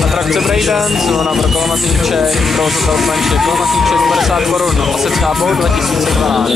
Na trakce Brejdance, zóna pro kolomatníček, provozovatel Planček, kolomatníček 50 korun, Osecká bol 2012.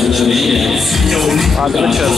A večer.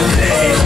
Hlavně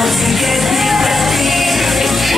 Don't you get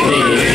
ready?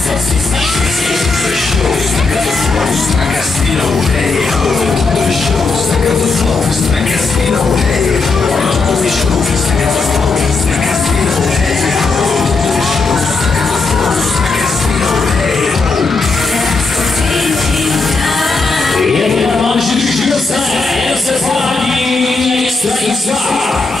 Isra Isra.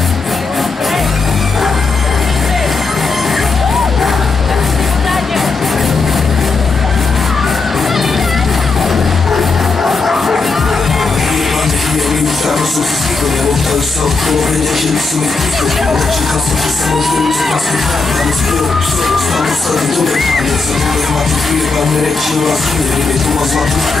Kiedy są blisko, oczy kasy to samorządy nas wyprawia Nie spór, przerost, mamy sobie dobre panie Co mamy ma tu firma, my lecimy na chwilę Nie tu ma złotówkę,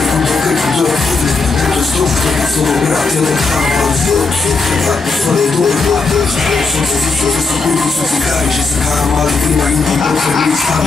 Сумрак, телеграм, подъем, сутка, сонный дом, молодежь Солнце здесь тоже собой, солнце горячий, сахар, малый, на юге, боже, мечтам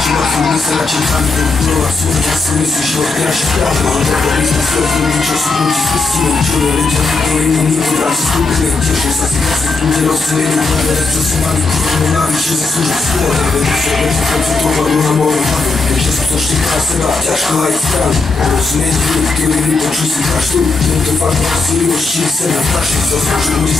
Чебаку, мысль, а читам, но отсюда я сам не слышал, я считал Молодого лица, слезы, ничего, судьбу, спасибо, чудо, людей, которые не не выбрать, стукли Держу со связью, люди расцвели, нравятся с нами, кроме нам, еще заслужит слово Это все, это как цветок, а на моем память Сейчас кто ж ты красота, тяжко, и стран Разумеется, ты любишь, ты любишь, absolutnie to wartości miłości i cena Znacznie zaznaczył mi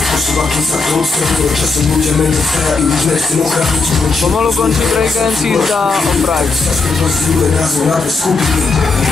sposób akcesator Sektor czasem ludzie będą stara i różne chcą ochronić Pomalu kończy pregencji za obraj Zaczkę rozdzielę razem radę skupić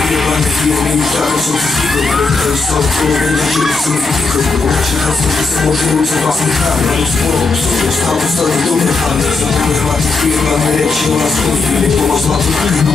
Wyjebane firmy już tak osoby z nikogo Ale to jest to, co będzie się psów i nikogo Czy to są może ludzie własnych ram Na rozporo, co zostało stale domy pane Za domy ma tych firm, a nie jak się ona skończy Pomoc ma tych firm,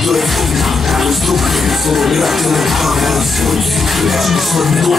które wchodzi To jest duchy, co robię, a tyle pana Schodzi Прячем свой дом,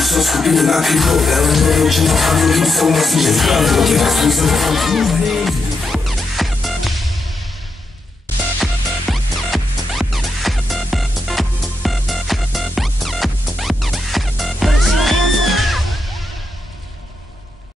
Все скупили на криво, я не очень на фоне, но все у нас не Cruising.